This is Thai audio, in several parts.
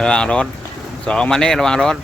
ระวังรถสองมานี่ระวังรถ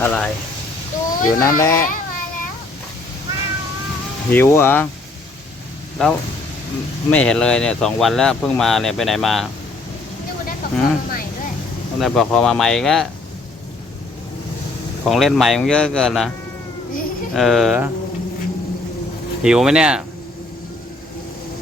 อะไร อยู่นั่นแหละมาแล้วหิวเหรอแล้วไม่เห็นเลยเนี่ยสองวันแล้วเพิ่งมาเนี่ยไปไหนมาดูได้ปลอกหืคอมมาใหม่ด้วยต้องได้บอกคอมาใหม่อีกแล้วของเล่นใหม่มันเยอะเกินนะ เออ หิวไหมเนี่ย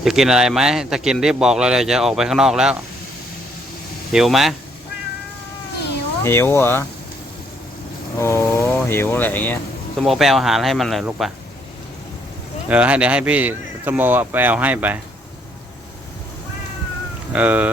จะกินอะไรไหมถ้ากินรีบบอกเลยเดี๋ยวจะออกไปข้างนอกแล้ว หิวไหมหิวหิวเหรอ โอ้หิวอะไรอย่างเงี้ยสมโมไปเอาอาหารให้มันเลยลูกไปะเออให้เดี๋ยวให้พี่สมโมไปเอาให้ไป เออ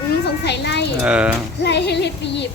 อืมสงสัยไล่เออไล่ให้รีบไปหยิบ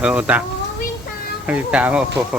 เออตาโอ้วิ่งตา มเฮ้ยตามโอ้โห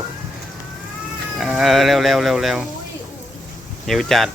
เออเร็วเร็วเร็วเร็วอุ้ยอุ้ยหิวจัด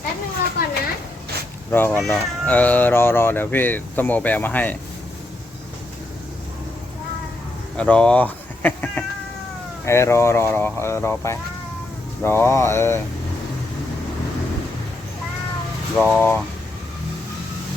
แป๊บนึงรอก่อนนะรอก่อนรอ เออ รอรอเดี๋ยวพี่สมโมไปเอามาให้ รอ เออรอรอรอเออรอไป รอ เออ รอ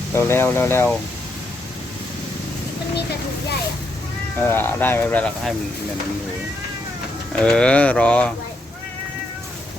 เร็วเร็วเร็วเร็วมันมีแต่ถุงใหญ่อะ เออได้ไม่เป็นไรหรอกให้มันมันมันอยู่เออ รอ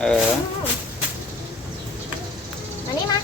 เออมานี่มา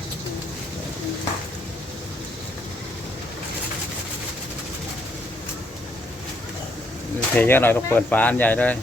เทเยอะหน่อยต้องเปิดฝาอันใหญ่เลย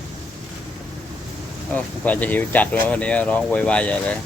โอ้กว่าจะหิวจัดเลยวันนี้ร้องโวยวายใหญ่เลย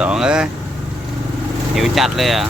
สองเอ้ย หิวจัดเลยอะ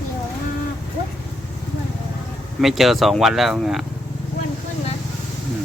เหนียวมากอุ๊ยอ้วนเลยไม่เจอสองวันแล้วเนี่ย อ้วนขึ้นนะอืม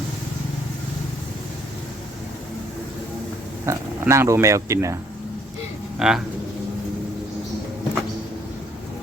นั่งดูแมวกินเหรออะ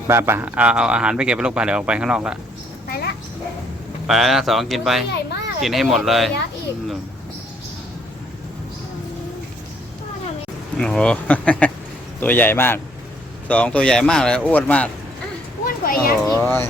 ไปไปเอาเอาอาหารไปเก็บไปลูกไปเดี๋ยวออกไปข้างนอกละไปละไปแล้วนะสองกินไป ตัวใหญ่มากอะกินให้หมดเลยตัวยักษ์อีก อืมพ่อทำไมโอ้โห ตัวใหญ่มากสองตัวใหญ่มากเลยอ้วนมากอะอ้วนกว่าโอ้ไอ้ยักษ์อีกย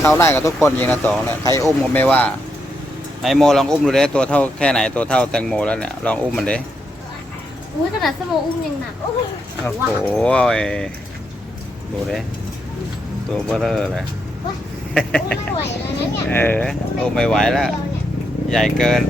เข้าได้กับทุกคนจริงนะสองเนี่ยใครอุ้มก็ไม่ว่าไอโมลองอุ้มดูดิตัวเท่าแค่ไหนตัวเท่าแตงโมแล้วเนี่ยลองอุ้มมันดิอุ้ยขนาดสโมอุ้มยังหนักโอ้โหโอ้โหดูดิตัวเบลอเลยอุ้มไม่ไหวแล้วนะเนี่ยเอออุ้มไม่ไหวแล้ว เดียเนี่ย ใหญ่เกิน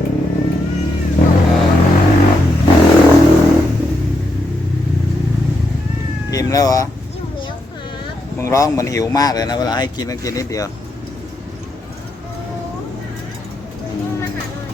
อิ่ม แล้วเหรออิ่มแล้วครับมึงร้องเหมือนหิวมากเลยนะเวลาให้กินต้องกินนิดเดียวมาหาหน่อย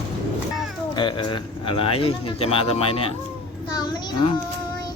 เออเอออะไรจะมาทำไมเนี่ยสองมานี่อืหน่มอย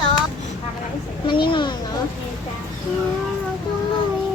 สองมานี่หน่อยเนาะอืมมาตรงนี้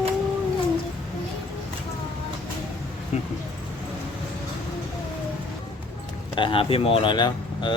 ไปหาพี่โมหน่อยแล้ว เอ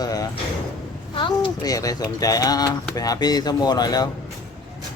อท้องเรียกอะไรสมใจอะอะไปหาพี่สมโมหน่อยแล้ว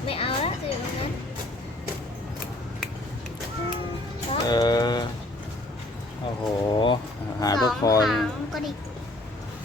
ไม่เอาแล้วสิมันนะท้องเออ โอ้โห หาทุกคนสองหางก็ดิ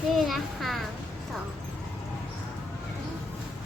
นี่นะหางสอง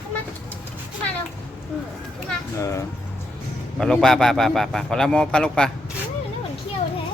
ขึ้นมาขึ้นมาเร็วอืมขึ้นมาเออพาลูกปลาปลาปลาปลาปลาพอแล้วโมพาลูกปลา อืมนี่เหมือนเขี้ยวแท้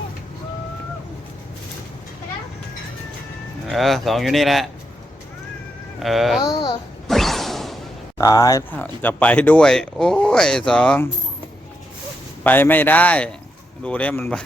ไปแล้ว เออสองอยู่นี่แหละ เออ เออ ตายแล้วจะไปด้วย โอ้ยสอง ไปไม่ได้ ดูเด้มันบ้า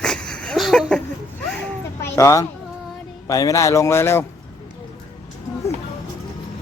จะไปสองได้ไปไม่ได้ลงเลยเร็ว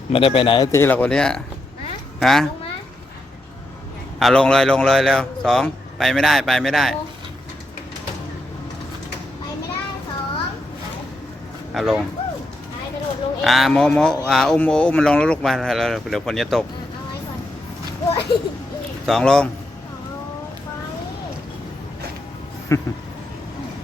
ไม่ได้ไปไหนสักทีหรอกวันเนี้ยอะฮะ ลงมาเอาลงเลยลงเลยเร็วสองไปไม่ได้ไปไม่ได้ไปไม่ได้สองเอาลงไปกระโดดลงเองอ่าโมโมอ่าอุ้มอุ้มมันลงแล้วลูกมาแล้วเดี๋ยวฝนจะตกอะเอาไว้ก่อนโอ้ยสองลงสองไป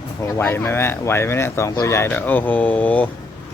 โอ้โหไหวไหมแม่ไหวไหมเนี่ยสองตัวใหญ่ด้วยโอ้โห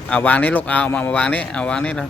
เอาวางนี้ลูกเอามามาวางนี้เอาวางนี้แล้ว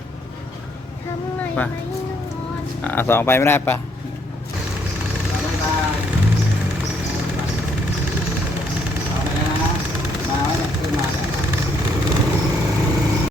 ทำไงไปไปนอนอ่าสองไปไม่ได้ปะไ